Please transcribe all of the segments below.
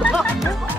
哈哈哈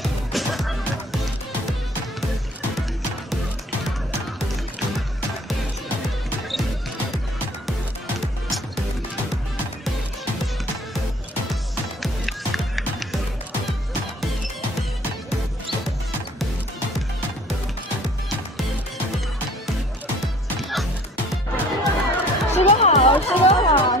师哥好师哥好